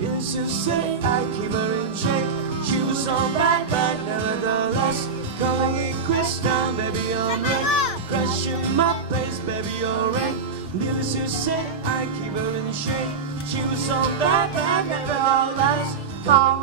is to say I keep her in check. She was so bad, but nevertheless, calling me Chris down, baby, I'm wreck. Crushing my place, baby, you're wreck. Needless to say, I keep her in shape. She was so bad, but nevertheless, calling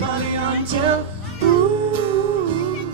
Body on tail. Ooh,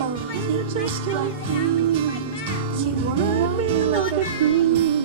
oh, you just confused. You wanna be like a fool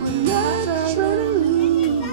We're not trying to leave.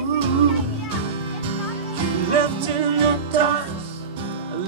You left in the dust.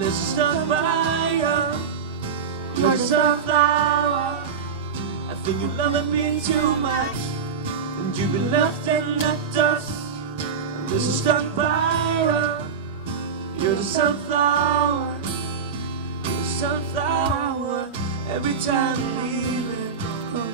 You stuck by you. You're just a flower. I think you love me too much. And you've been left in the dust. Unless you stuck by. You're the sunflower. You're the sunflower. Every time it. oh,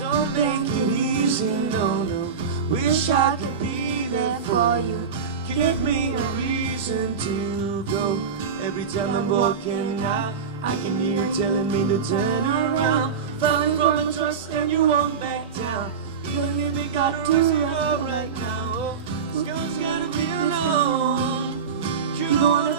Don't make it easy, no, no. Wish I could be there for you. Give me a reason to go. Every time I'm walking out, I can hear you telling me to turn around. Falling from the trust and you won't back down. Don't hear me, got to right now. Oh, girl's gotta be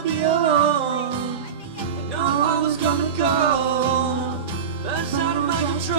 be alone. I know I was gonna go. That's out of my control.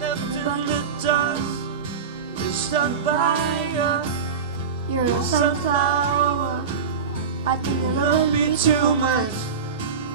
Left in the dust. You're stuck by you. You're a sunflower. I think you love me too much.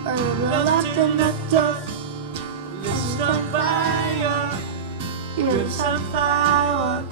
or you're Left in the dust. You're stuck by you. You're You're a sunflower.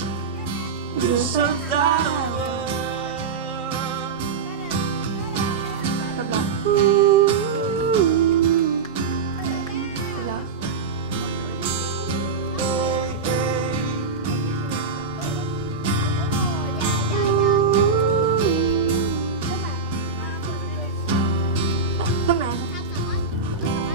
You're a sunflower.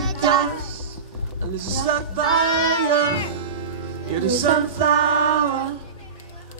Left in the dust, unless you're stuck by you. You're the sunflower.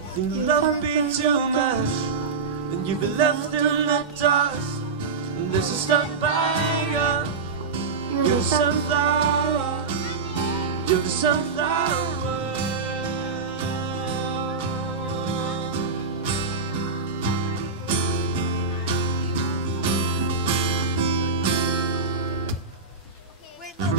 I think you love me too much, and you've been left in the dust, And stuck by you. You're the sunflower. You're the sunflower.